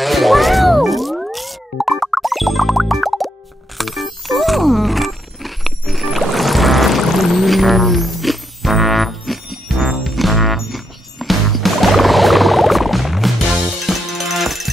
Hello?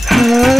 Hmm.